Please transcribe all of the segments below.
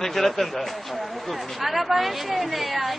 Vekaletten de. Arabanın şeyine ya.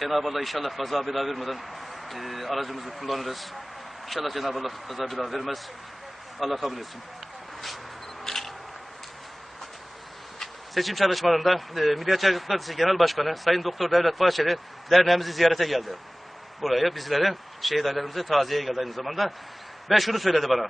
Cenab-ı Allah inşallah kaza bela vermeden e, aracımızı kullanırız. İnşallah Cenab-ı Allah kaza bela vermez. Allah kabul etsin. Seçim çalışmalarında e, Milliyetçi Hareket Partisi Genel Başkanı Sayın Doktor Devlet Bahçeli derneğimizi ziyarete geldi. Buraya bizlere, şehit ailelerimize taziyeye geldi aynı zamanda. Ve şunu söyledi bana.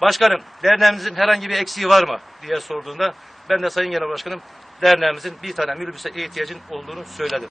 Başkanım derneğimizin herhangi bir eksiği var mı diye sorduğunda ben de Sayın Genel Başkanım derneğimizin bir tane minibüse ihtiyacın olduğunu söyledim.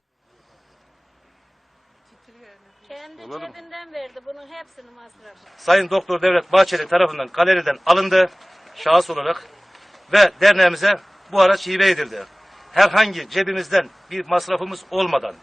Kendi cebinden verdi bunun hepsini masrafı. Sayın Doktor Devlet Bahçeli tarafından galeriden alındı şahıs olarak ve derneğimize bu araç hibe edildi. Herhangi cebimizden bir masrafımız olmadan